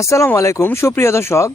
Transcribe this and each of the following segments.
আসসালামু আলাইকুম, সুপ্রিয় দর্শক।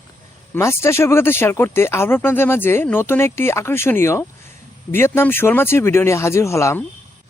মাছ চাষ অভিজ্ঞতা শেয়ার করতে আবার আপনাদের মাঝে নতুন একটি আকর্ষণীয় ভিয়েতনাম শোল মাছের ভিডিও নিয়ে হাজির হলাম।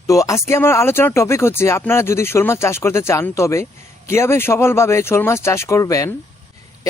তো আজকে আমার আলোচনার টপিক হচ্ছে, আপনারা যদি শোল মাছ চাষ করতে চান, তবে কীভাবে সফলভাবে শোল মাছ চাষ করবেন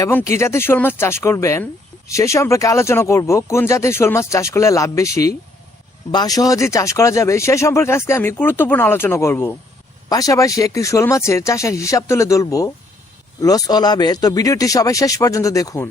এবং কি জাতের শোল মাছ চাষ করবেন, সে সম্পর্কে আলোচনা করব, কোন জাতের শোল মাছ চাষ করলে লাভ বেশি বা সহজে চাষ করা যাবে, সে সম্পর্কে আজকে আমি গুরুত্বপূর্ণ আলোচনা করব। পাশাপাশি একটি শোল মাছের চাষের হিসাব তুলে ধরবো। লস ও লাভে তো ভিডিওটি সবাই শেষ পর্যন্ত দেখুন।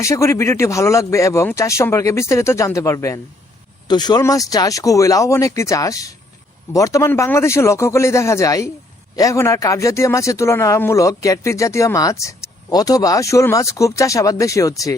আশা করি ভিডিওটি ভালো লাগবে এবং চাষ সম্পর্কে বিস্তারিত জানতে পারবেন। তো শোল মাছ চাষ খুবই লাভবান একটি চাষ। বর্তমান বাংলাদেশে লক্ষ্য করলেই দেখা যায়, এখন আর কাপ জাতীয় মাছের তুলনামূলক ক্যাটফিস জাতীয় মাছ অথবা শোল মাছ খুব চাষাবাদ বেশি হচ্ছে।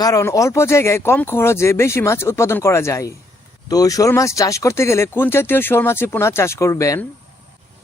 কারণ অল্প জায়গায় কম খরচে বেশি মাছ উৎপাদন করা যায়। তো শোল মাছ চাষ করতে গেলে কোন জাতীয় শোল মাছের পোনা চাষ করবেন?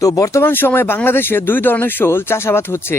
তো বর্তমান সময়ে বাংলাদেশে দুই ধরনের শোল চাষাবাদ হচ্ছে।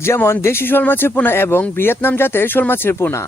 যেমন দেশি শোল মাছের পোনা এবং ভিয়েতনাম জাতের শোল মাছের পোনা।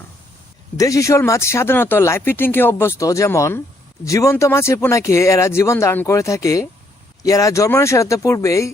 দেশি শোল মাছ সাধারণত লাইফ ফিটিং খেয়ে অভ্যস্ত, যেমন জীবন্ত মাছের পোনা খেয়ে এরা জীবন ধারণ করে থাকে। এরা জন্মানোর সাথে পূর্বেই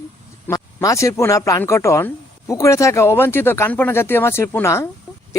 মাছের পোনা প্রাণকটন পুকুরে থাকা অবাঞ্ছিত কানপোনা জাতীয় মাছের পোনা,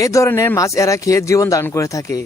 এ ধরনের মাছ এরা খেয়ে জীবন ধারণ করে থাকে।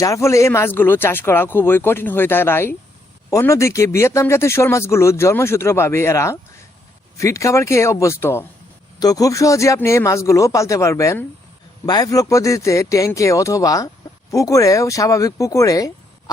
যার ফলে এই মাছগুলো চাষ করা খুবই কঠিন হয়ে দাঁড়ায়। অন্যদিকে ভিয়েতনাম জাতের শোল মাছগুলো জন্মসূত্রভাবে এরা ফিট খাবার খেয়ে অভ্যস্ত। তো খুব সহজে আপনি এই মাছগুলো পালতে পারবেন। বায়োফ্লক পদ্ধতিতে ট্যাঙ্কে অথবা পুকুরে, স্বাভাবিক পুকুরে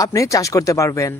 আপনি চাষ করতে পারবেন।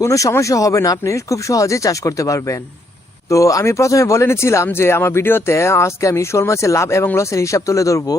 কোনো সমস্যা হবে না, আপনি খুব সহজেই চাষ করতে পারবেন। তো আমি প্রথমে বলে নিচ্ছিলাম যে আমার ভিডিওতে আজকে আমি শোল মাছের লাভ এবং লসের হিসাব তুলে ধরবো।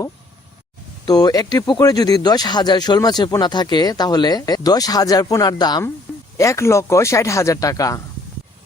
তো একটি পুকুরে যদি দশ হাজার শোল মাছের পোনা থাকে, তাহলে দশ হাজার পোনার দাম এক লক্ষ ষাট হাজার টাকা।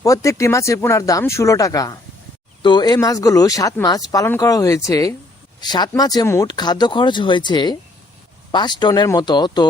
প্রত্যেকটি মাছের পোনার দাম ষোলো টাকা। তো এই মাছগুলো সাত মাছ পালন করা হয়েছে। সাত মাছে মোট খাদ্য খরচ হয়েছে পাঁচ টনের মতো। তো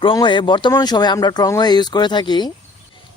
ট্রংওয়ে, বর্তমান সময়ে আমরা ট্রংওয়ে ইউজ করে থাকি।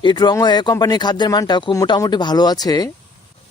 এই ট্রংওয়ে কোম্পানির খাদ্যের মানটা খুব মোটামুটি ভালো আছে।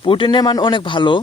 প্রোটিনের মান অনেক ভালো।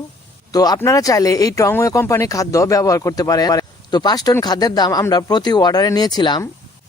তো আপনারা চাইলে এই টংওয়ে কোম্পানির খাদ্য ব্যবহার করতে পারে। তো পাঁচ টন খাদ্যের দাম আমরা প্রতি অর্ডারে নিয়েছিলাম।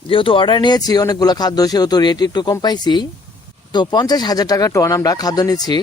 যেহেতু অর্ডার নিয়েছি, অনেকগুলো খাদ্য, সেহেতু রেট একটু কম পাইছি। তো পঞ্চাশ হাজার টাকা টন আমরা খাদ্য নিচ্ছি।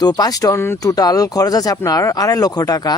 তো পাঁচ টন টোটাল খরচ আছে আপনার আড়াই লক্ষ টাকা।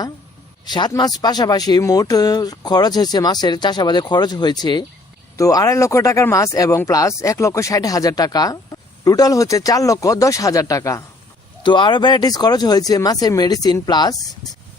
সাত মাস পাশাপাশি মোট খরচ হয়েছে, মাসের চাষাবাদে খরচ হয়েছে। তো আড়াই লক্ষ টাকার মাছ এবং প্লাস এক লক্ষ ষাট হাজার টাকা। টোটাল হচ্ছে চার লক্ষ দশ হাজার টাকা। তো আরও ভ্যারাইটিস খরচ হয়েছে মাছের মেডিসিন প্লাস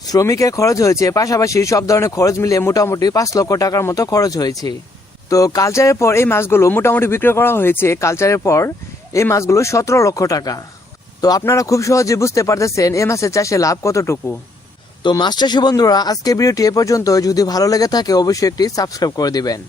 শ্রমিকের খরচ হয়েছে, পাশাপাশি সব ধরনের খরচ মিলিয়ে মোটামুটি পাঁচ লক্ষ টাকার মতো খরচ হয়েছে। তো কালচারের পর এই মাছগুলো মোটামুটি বিক্রি করা হয়েছে। কালচারের পর এই মাছগুলো সতেরো লক্ষ টাকা। তো আপনারা খুব সহজে বুঝতে পারতেছেন এ মাছের চাষে লাভ কতটুকু। তো মাছ চাষি বন্ধুরা আজকে ভিডিওটি এ পর্যন্ত যদি ভালো লেগে থাকে, অবশ্যই একটি সাবস্ক্রাইব করে দিবেন।